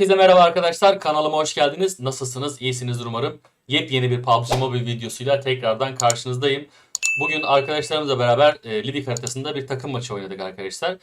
Herkese merhaba arkadaşlar. Kanalıma hoş geldiniz. Nasılsınız? İyisinizdir umarım. Yepyeni bir PUBG Mobile videosuyla tekrardan karşınızdayım. Bugün arkadaşlarımızla beraber e, Libik haritasında bir takım maçı oynadık arkadaşlar.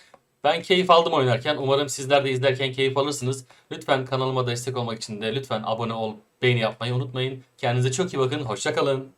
Ben keyif aldım oynarken. Umarım sizler de izlerken keyif alırsınız. Lütfen kanalıma destek olmak için de lütfen abone ol, beğeni yapmayı unutmayın. Kendinize çok iyi bakın. Hoşçakalın.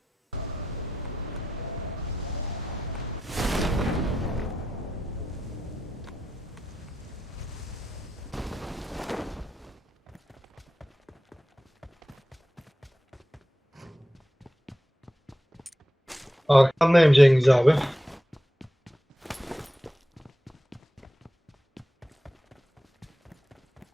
Arkandayım Cengiz abi.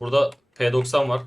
Burada P90 var.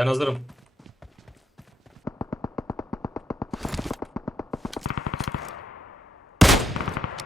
Ben hazırım.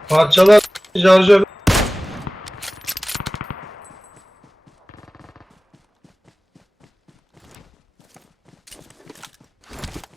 Parçalar şarjör.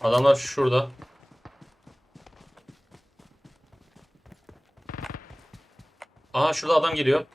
Adamlar şurada. Aha şurada adam geliyor.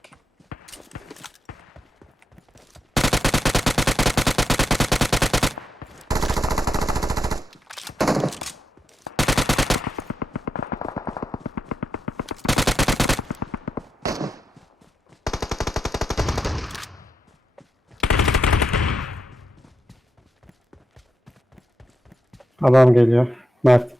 Adam geliyor. Mert.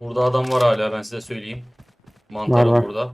Burada adam var hala ben size söyleyeyim. Mantar Var, var. burada.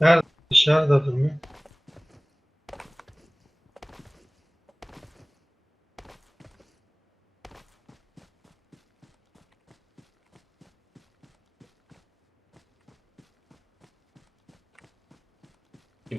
Nerede? İşaret atılmıyor.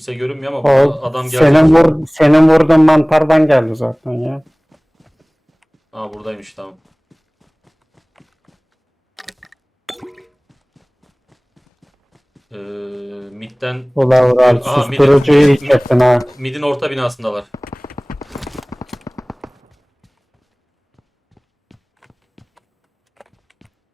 Kimse görünmüyor ama O adam geldi. senin, vur, senin vurduğun mantardan geldi zaten ya. Aa buradaymış tamam. Ee, midden Ula Aa, susturucuyu ettin ha. midin orta binasındalar.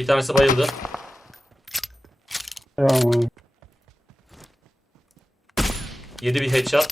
Bir tanesi bayıldı. Tamam. Yedi bir headshot.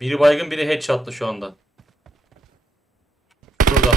Biri baygın biri headshot'lı şu anda. Şurada.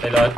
Helal.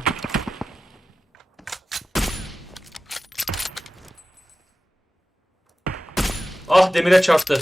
Ah demire çarptı.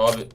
Abi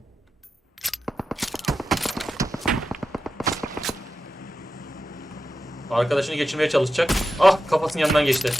Arkadaşını geçirmeye çalışacak. Ah kafasının yanından geçti.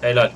Helal.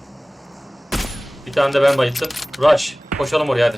Bir tane de ben bayılttım. Rush. Koşalım oraya hadi.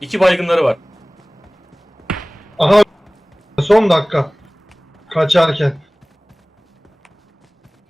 İki baygınları var. Aha son dakika. Kaçarken.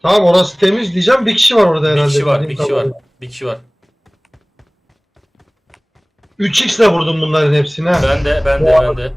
Tamam orası temiz diyeceğim. Bir kişi var orada herhalde. Bir kişi var, bir kişi var. Bir kişi var. 3x ile vurdum bunların hepsini. ha. Ben de, ben de, ben de.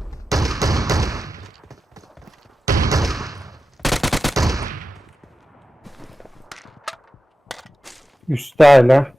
Üstte hala.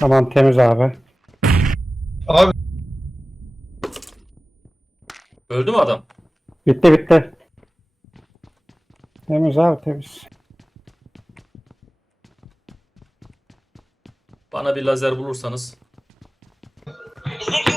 Tamam temiz abi. Abi Öldü mü adam? Bitti bitti. Temiz abi temiz. Bana bir lazer bulursanız.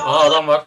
Aa adam var.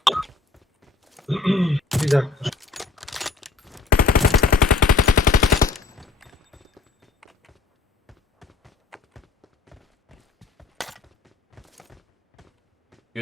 bir dakika.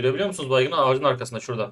Görebiliyor musunuz baygını? Ağacın arkasında şurada.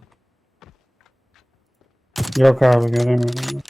Yok abi göremiyorum.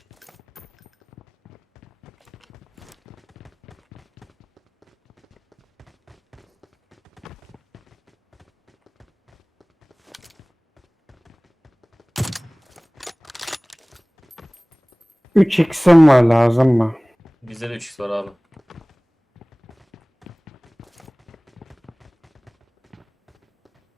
Üç x'im var lazım mı? Bizde de 3x var abi.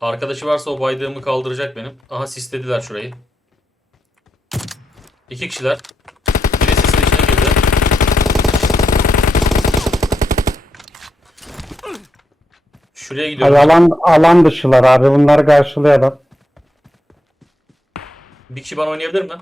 Arkadaşı varsa o baydığımı kaldıracak benim. Aha sislediler şurayı. İki kişiler. Biri sisin içine girdi. Şuraya Ay, gidiyorum. alan, alan dışılar abi bunları karşılayalım. Bir kişi bana oynayabilir mi?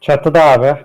Çatıda abi.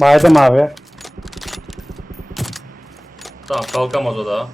Baydım abi. Tamam kalkamaz o daha.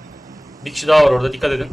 Bir kişi daha var orada dikkat edin.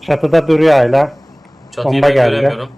Çatıda duruyor hala. Çatıyı Bomba ben geldi. göremiyorum.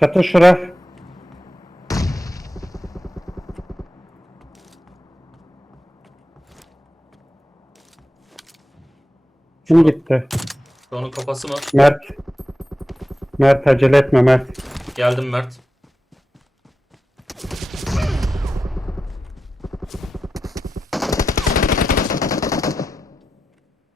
Çatı şura. Kim gitti? Şu onun kafası mı? Mert. Mert acele etme Mert. Geldim Mert.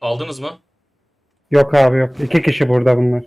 Aldınız mı? Yok abi yok. İki kişi burada bunlar.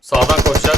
Sağdan koşacak.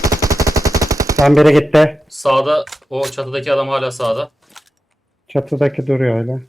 Tam biri gitti. Sağda o çatıdaki adam hala sağda. Çatıdaki duruyor hala.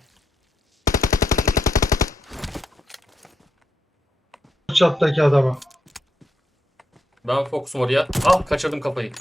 Çattaki adama. Ben fokusum oraya. Ah kaçırdım kafayı.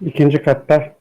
İkinci katta.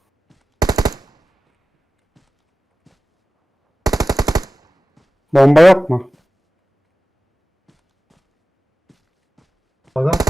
Bomba yok mu? Adam.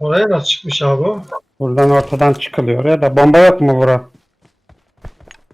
Oraya nasıl çıkmış abi o? Buradan ortadan çıkılıyor ya da bomba yok mu bura?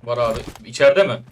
Var abi. İçeride mi?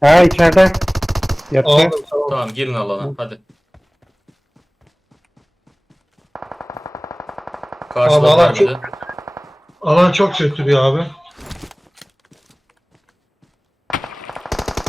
Ha içeride. Yatıyor. Aldım tamam. Tamam girin alana. Hadi. Abi, Karşıladılar alan çok-. Alan çok kötü bir abi.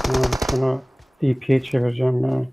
Abi şunu DP'ye çevireceğim ya.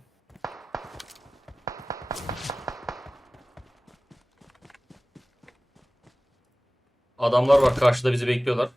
Adamlar var karşıda bizi bekliyorlar.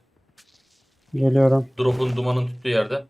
Geliyorum. Drop'un dumanın tuttuğu yerde.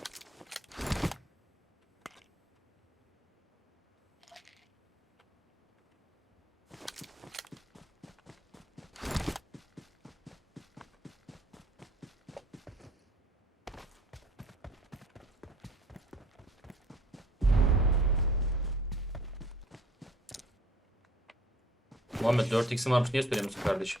Muhammed 4x'in varmış niye söylemiyorsun kardeşim?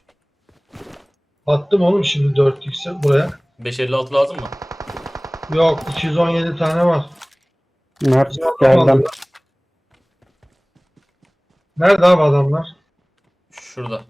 Attım oğlum şimdi 4x'e buraya. 556 lazım mı? Yok 217 tane var. Mert geldim. Nerede abi adamlar? Şurada.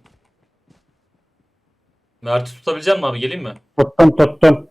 Mert'i tutabilecek misin abi? Geleyim mi? Tuttum tuttum.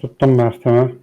Tuttum Mert'imi.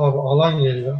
Abi alan geliyor.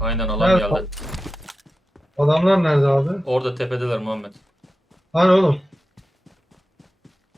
Aynen alan Evet, geldi. Adamlar nerede abi? Orada tepedeler Muhammed. Hani oğlum?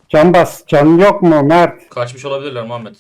Can bas. Can yok mu Mert? Kaçmış olabilirler Muhammed.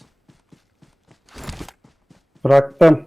Bıraktım.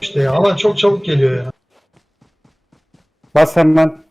İşte ya alan çok çabuk geliyor ya. Bas hemen.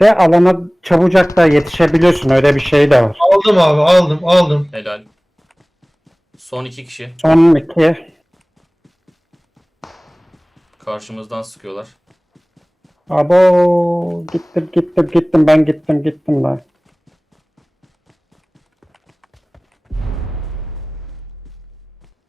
De alana çabucak da yetişebiliyorsun. Öyle bir şey de var. Aldım abi aldım aldım. Helal. Son iki kişi. Son iki. Karşımızdan sıkıyorlar. Abo gittim gittim gittim ben gittim gittim lan.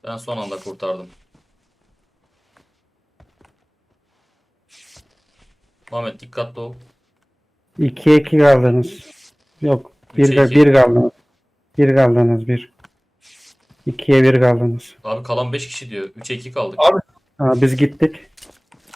Ben son anda kurtardım. Muhammed dikkatli ol. 2'ye 2 kaldınız. Yok 1 Üçe ve iki. 1 kaldınız. 1 kaldınız 1. 2'ye 1 kaldınız. Abi kalan 5 kişi diyor. 3'e 2 kaldık. Abi. Aa, biz gittik.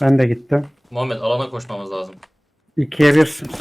Ben de gittim. Muhammed alana koşmamız lazım. 2'ye 1'siniz.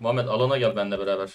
Muhammed alana gel benimle beraber.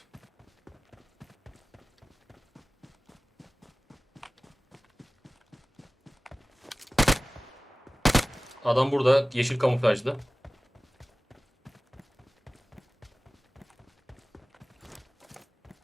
Adam burada yeşil kamuflajlı.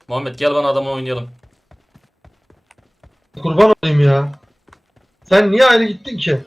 Muhammed gel bana adamla oynayalım. Kurban olayım ya. Sen niye ayrı gittin ki?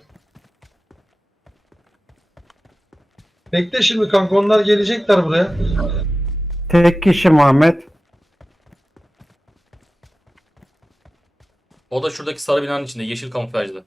Bekle şimdi kanka onlar gelecekler buraya. Tek kişi Muhammed. O da şuradaki sarı binanın içinde yeşil kamuflajlı.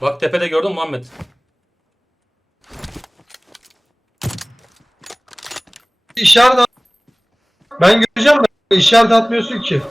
Bak tepede gördün mü Muhammed? İşaret at- Ben göreceğim de işaret atmıyorsun ki.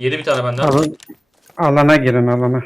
Yedi bir tane benden. Alın, alana girin alana.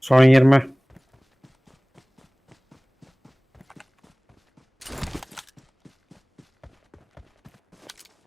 Son 20.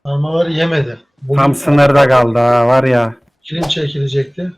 Armaları yemedi. Bugün Tam sınırda kaldı ha var ya. Kilim çekilecekti.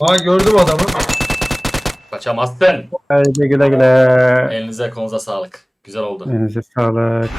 Aa gördüm adamı. Kaçamazsın. Haydi güle güle. Elinize kolunuza sağlık. Güzel oldu. Elinize sağlık.